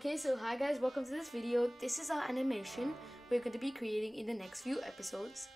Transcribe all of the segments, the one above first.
Okay, so hi guys, welcome to this video. This is our animation we're going to be creating in the next few episodes.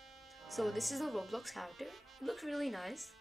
So this is a Roblox character. It looks really nice.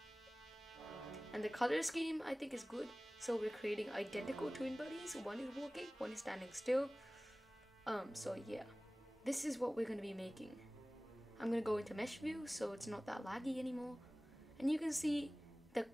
And the color scheme I think is good. So we're creating identical twin buddies. One is walking, one is standing still. Um, so yeah. This is what we're going to be making. I'm going to go into mesh view so it's not that laggy anymore. And you can see the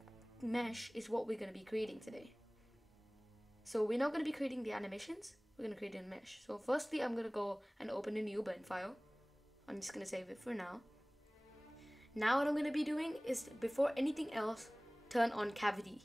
mesh is what we're going to be creating today. So we're not going to be creating the animations, we're going to create a mesh. So firstly, I'm going to go and open a new blend file. I'm just going to save it for now. Now what I'm going to be doing is, before anything else, turn on cavity.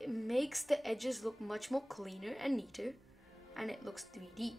It makes the edges look much more cleaner and neater, and it looks 3D.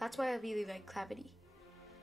That's why I really like cavity.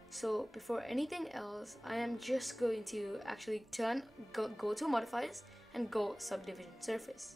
So before anything else, I am just going to actually turn, go, go to modifiers and go subdivision surface.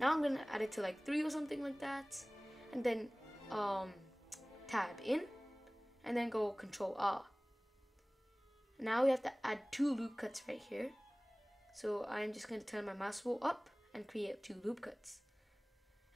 Now I'm gonna add it to like three or something like that, and then um, tab in, and then go Control R. Now we have to add two loop cuts right here. So I'm just going to turn my mouse wheel up and create two loop cuts.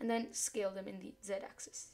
And then scale them in the Z axis.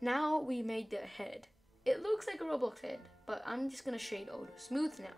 Now we made the head. It looks like a Roblox head, but I'm just going to shade auto smooth now.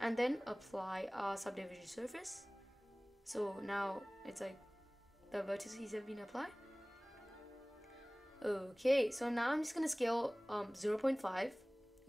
And then apply our subdivision surface. So now it's like the vertices have been applied. Okay, so now I'm just gonna scale um 0.5.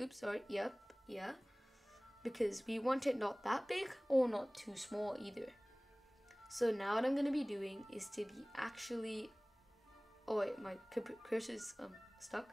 Oops, sorry. Yep, yeah. Because we want it not that big or not too small either. So now what I'm gonna be doing is to be actually. Oh wait, my cursor's um stuck.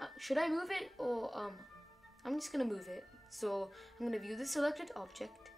Uh, should I move it or um? I'm just gonna move it. So I'm gonna view the selected object.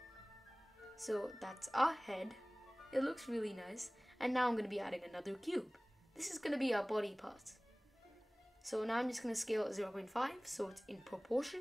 So that's our head. It looks really nice. And now I'm going to be adding another cube. This is going to be our body part. So now I'm just going to scale 0.5 so it's in proportion.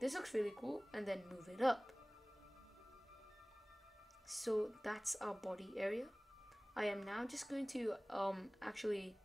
This looks really cool and then move it up. So that's our body area. I am now just going to um, actually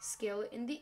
scale it in the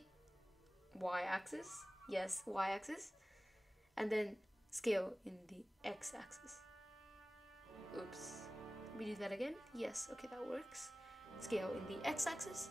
y-axis. Yes, y-axis. And then scale in the x-axis. We do that again. Yes, okay, that works. Scale in the x-axis.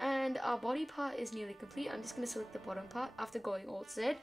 And our body part is nearly complete. I'm just going to select the bottom part after going Alt-Z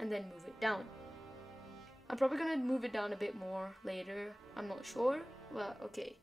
and then move it down. I'm probably going to move it down a bit more later. I'm not sure, but okay.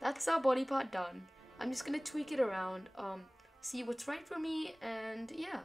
That's our body part done. I'm just going to tweak it around, um, see what's right for me, and yeah.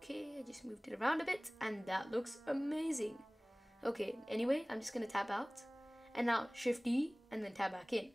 Okay, I just moved it around a bit, and that looks amazing. Okay, anyway, I'm just to tab out. And now Shift D and then tab back in.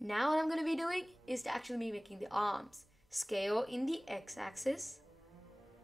Now what I'm to be doing is to actually be making the arms. Scale in the x-axis.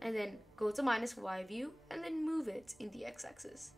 And then go to minus Y view and then move it in the x-axis.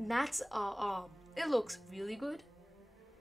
That's our arm. It looks really good.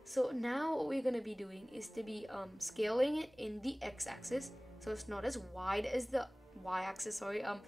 So now what we're to be doing is to be um, scaling it in the x-axis. So it's not as wide as the y-axis, sorry. Um,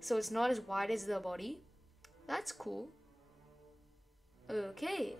so it's not as wide as the body that's cool. Okay.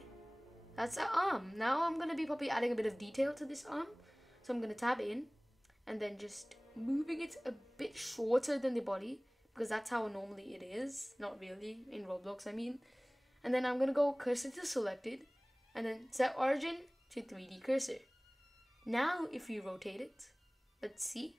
That's our arm. Now I'm going to be probably adding a bit of detail to this arm. So I'm going to tab in and then just moving it a bit shorter than the body because that's how normally it is. Not really in Roblox, I mean. And then I'm going to go cursor to selected and then set origin to 3D cursor. Now if you rotate it, let's see.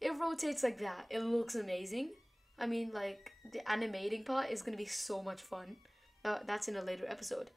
It rotates like that. It looks amazing. I mean, like, the animating part is going to be so much fun. Uh, that's in a later episode.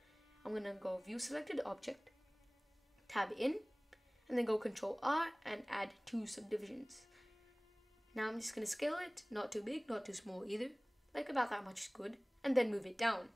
I'm going to go view selected object, tab in, and then go control R and add two subdivisions. Now I'm just going to scale it, not too big, not too small either. Like about that much is good. And then move it down.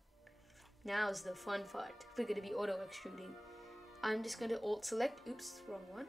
Now's the fun part. We're going to be auto extruding. I'm just going to alt select, oops, wrong one.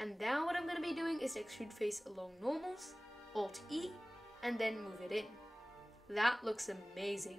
And now what I'm going to be doing is extrude face along normals, alt E, and then move it in. That looks amazing.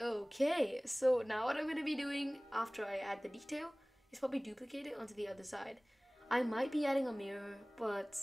Okay, so now what I'm going to be doing after I add the detail is probably duplicate it onto the other side. I might be adding a mirror, but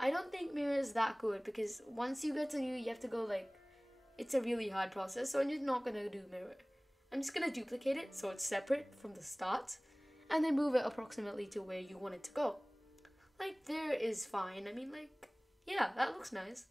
I don't think mirror is that good because once you get to you, you have to go like, it's a really hard process, so I'm just not going to do mirror. I'm just going to duplicate it so it's separate from the start and then move it approximately to where you want it to go. Like there is fine. I mean like yeah, that looks nice.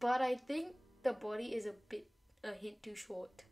But I think the body is a bit a hint too short.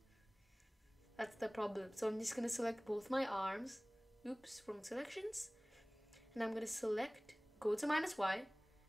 That's the problem. So I'm just gonna select both my arms. Oops, wrong selections. And I'm gonna select, go to minus Y,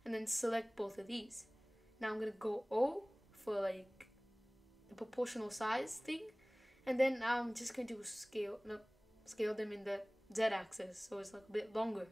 and then select both of these. Now I'm gonna go O for like the proportional size thing. And then now I'm just going to scale, no, scale them in the Z axis. So it's like a bit longer.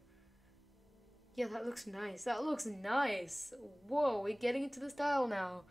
Yeah, that looks nice. That looks nice. Whoa, we're getting into the style now.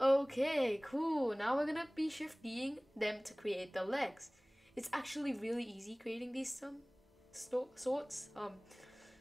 Okay, cool. Now we're gonna be shifting them to create the legs. It's actually really easy creating these some sorts. Um,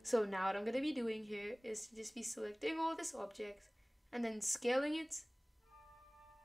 so now what I'm gonna be doing here is to just be selecting all this object and then scaling it.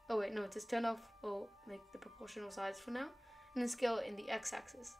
Oh wait, no, just turn off oh like the proportional size for now, and then scale it in the x-axis.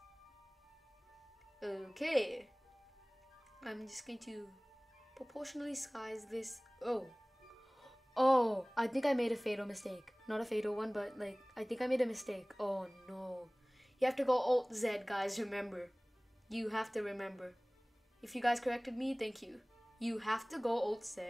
Okay. I'm just going to proportionally size this. Oh. Oh, I think I made a fatal mistake. Not a fatal one, but like, I think I made a mistake. Oh no. You have to go Alt Z, guys, remember. You have to remember. If you guys corrected me, thank you. You have to go Alt Z,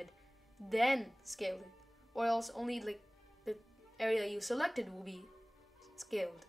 then scale it. Or else only like the area you selected will be scaled.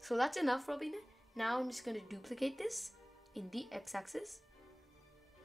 So that's enough, Robina. Now I'm just going to duplicate this in the x-axis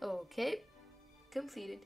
Okay, completed.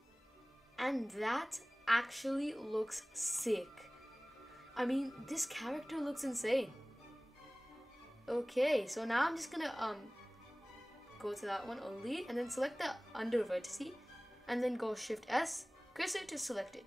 And that actually looks sick. I mean, this character looks insane. Okay, so now I'm just gonna um go to that one only and then select the under vertice and then go shift S, cursor to selected.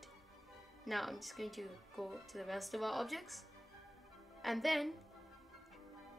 Now I'm just going to go to the rest of our objects and then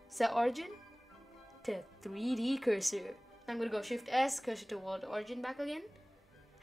set origin to 3D cursor. I'm gonna go Shift S, cursor to world origin back again.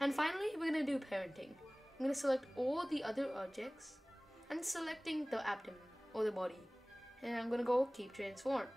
And finally, we're gonna do parenting. I'm gonna select all the other objects and selecting the abdomen or the body. And I'm gonna go keep transform.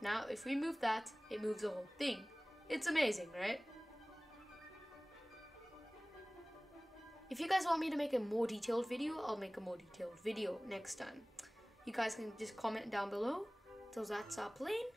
Now, if we move that, it moves the whole thing. It's amazing, right? If you guys want me to make a more detailed video, I'll make a more detailed video next time. You guys can just comment down below. So that's our plane.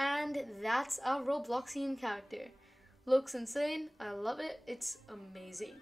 And that's a Robloxian character. Looks insane. I love it. It's amazing.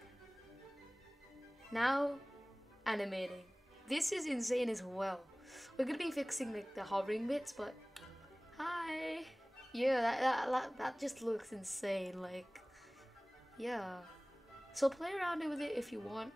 Now, animating. This is insane as well. We're gonna be fixing like the hovering bits, but hi. Yeah, that, that, that, that just looks insane. Like, yeah. So play around with it if you want.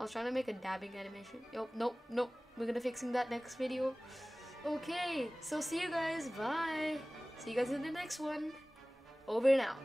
I was trying to make a dabbing animation. Nope, nope, nope. We're gonna fixing that next video. Okay, so see you guys. Bye. See you guys in the next one. Over now.